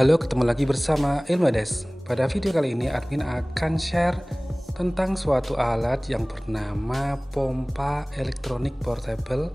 Halo, ketemu lagi bersama Ilmades. Pada video kali ini, admin akan share tentang suatu alat yang bernama pompa elektronik portable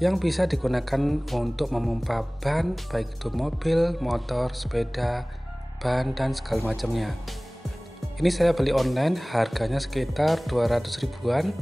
yang bisa digunakan untuk memompa ban, baik itu mobil, motor, sepeda, ban, dan segala macamnya. Ini saya beli online, harganya sekitar 200 ribuan,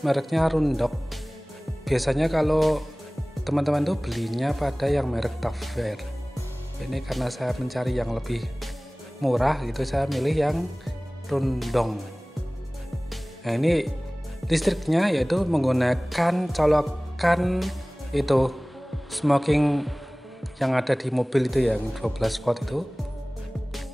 mereknya Rundok. Biasanya kalau teman-teman tuh belinya pada yang merek Taffer. Ini karena saya mencari yang lebih murah gitu, saya milih yang Rundong. Nah ini listriknya yaitu menggunakan colokan itu smoking yang ada di mobil itu yang 12 volt itu.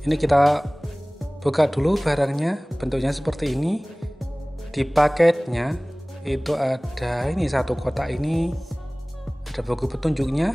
Ini kita buka dulu barangnya bentuknya seperti ini. Di paketnya itu ada ini satu kotak ini ada buku petunjuknya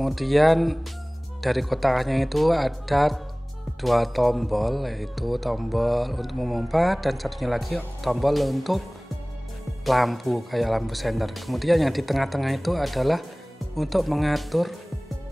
kemudian dari kotaknya itu ada dua tombol yaitu tombol untuk memompa dan satunya lagi tombol untuk lampu kayak lampu senter kemudian yang di tengah-tengah itu adalah untuk mengatur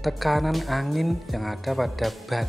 tekanan angin yang ada pada ban.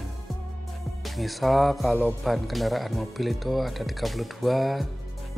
Misal kalau ban kendaraan mobil itu ada 32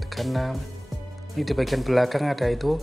36 ini di bagian belakang ada itu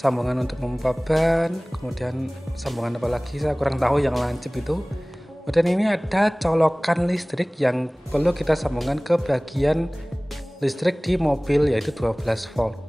sambungan untuk memompa ban kemudian sambungan apa lagi saya kurang tahu yang lancip itu. Kemudian ini ada colokan listrik yang perlu kita sambungkan ke bagian listrik di mobil yaitu 12 volt.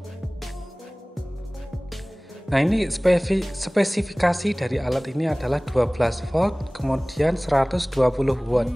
Nah ini spesifikasi dari alat ini adalah 12 volt kemudian 120 watt.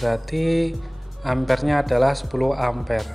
Berarti ampernya adalah 10 ampere.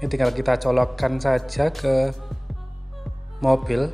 Ini tinggal kita colokkan saja ke mobil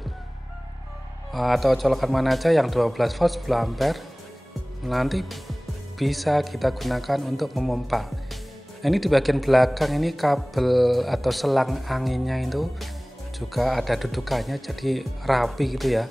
atau colokan mana aja yang 12 volt 10 ampere nanti bisa kita gunakan untuk memompa. Ini di bagian belakang ini kabel atau selang anginnya itu juga ada dudukannya jadi rapi gitu ya.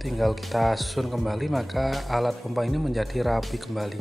Tinggal kita susun kembali maka alat pompa ini menjadi rapi kembali.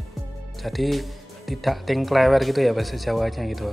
Jadi tidak tingklewer gitu ya bahasa Jawanya gitu.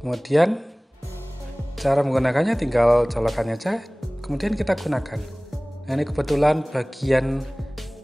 Kemudian cara menggunakannya tinggal colokannya aja kemudian kita gunakan. Nah ini kebetulan bagian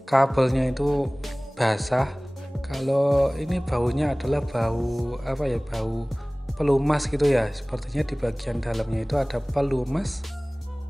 kabelnya itu basah. Kalau ini baunya adalah bau apa ya bau pelumas gitu ya. Sepertinya di bagian dalamnya itu ada pelumas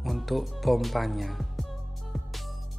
untuk pompanya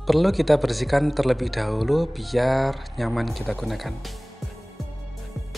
perlu kita bersihkan terlebih dahulu biar nyaman kita gunakan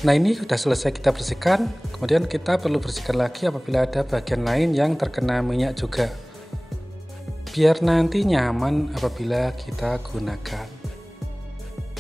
nah ini sudah selesai kita bersihkan. Kemudian kita perlu bersihkan lagi apabila ada bagian lain yang terkena minyak juga. Biar nanti nyaman apabila kita gunakan.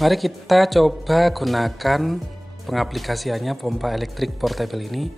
Mari kita coba gunakan pengaplikasiannya pompa elektrik portable ini.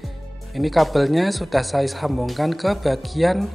Ini kabelnya sudah saya sambungkan ke bagian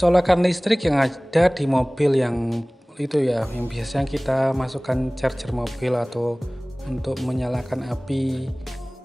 colokan listrik yang ada di mobil yang itu ya yang biasanya kita masukkan charger mobil atau untuk menyalakan api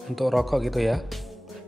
untuk rokok gitu ya.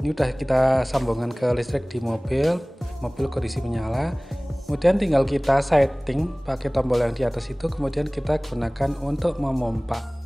Ini udah kita sambungkan ke listrik di mobil mobil kondisi menyala. Kemudian tinggal kita setting pakai tombol yang di atas itu kemudian kita gunakan untuk memompa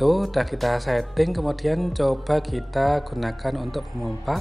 itu udah kita setting kemudian coba kita gunakan untuk memompa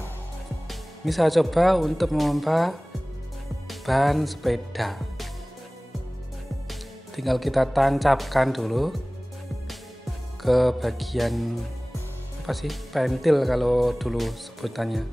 ini coba untuk memompa ban sepeda. Tinggal kita tancapkan dulu ke bagian apa sih pentil kalau dulu sebutannya.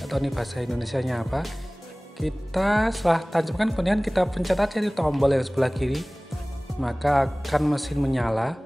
Atau ini bahasa Indonesia nya apa? Kita setelah tancapkan kemudian kita pencet aja di tombol yang sebelah kiri. Maka akan mesin menyala.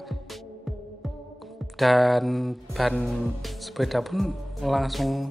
Dan ban sepeda pun langsung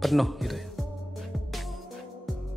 penuh gitu ya.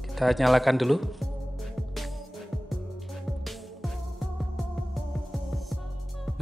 Kita nyalakan dulu.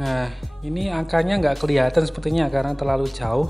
Nah ini angkanya nggak kelihatan sepertinya karena terlalu jauh.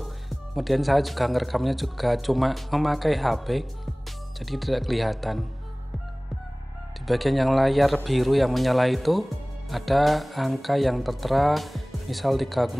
Kemudian saya juga ngerekamnya juga cuma memakai HP jadi tidak kelihatan. Di bagian yang layar biru yang menyala itu ada angka yang tertera misal 3,2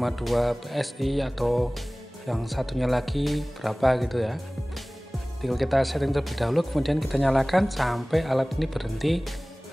PSI atau yang satunya lagi berapa gitu ya. Tinggal kita setting terlebih dahulu kemudian kita nyalakan sampai alat ini berhenti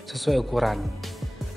sesuai ukuran.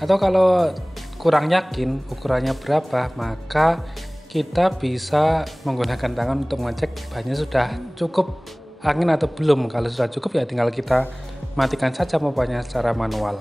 Atau kalau kurang yakin ukurannya berapa maka kita bisa menggunakan tangan untuk mengecek bannya sudah cukup angin atau belum. Kalau sudah cukup ya tinggal kita matikan saja pompanya secara manual.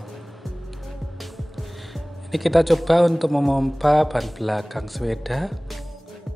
Ini kita coba untuk memompa ban belakang sepeda.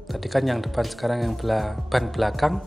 Tadi kan yang depan sekarang yang ban belakang.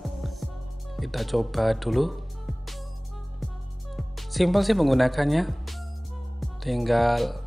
Kita coba dulu. Simpel sih menggunakannya. Tinggal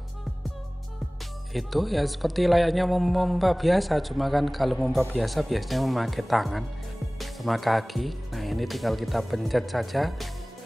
itu ya seperti layaknya memompa biasa. Cuma kan kalau memompa biasa biasanya memakai tangan sama kaki. Nah ini tinggal kita pencet saja.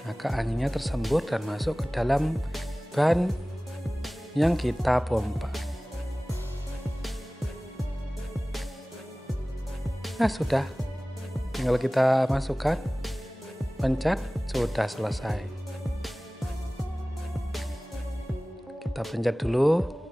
Maka anginnya tersembur dan masuk ke dalam ban yang kita pompa. Nah sudah. Tinggal kita masukkan. Pencet. Sudah selesai. Kita pencet dulu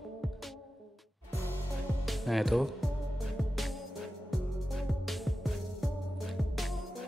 nah itu.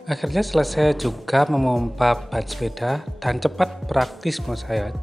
Akhirnya selesai juga memompa ban sepeda dan cepat praktis menurut saya.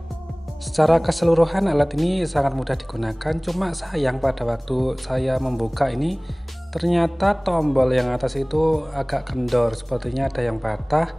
Secara keseluruhan alat ini sangat mudah digunakan cuma sayang pada waktu saya membuka ini ternyata tombol yang atas itu agak kendor. Sepertinya ada yang patah.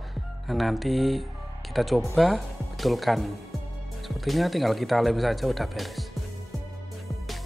Nah nanti kita coba betulkan. Sepertinya tinggal kita lem saja udah beres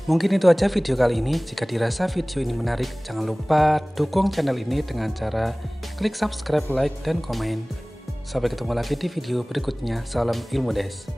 Mungkin itu aja video kali ini. Jika dirasa video ini menarik, jangan lupa dukung channel ini dengan cara klik subscribe, like, dan komen. Sampai ketemu lagi di video berikutnya. Salam ilmu des.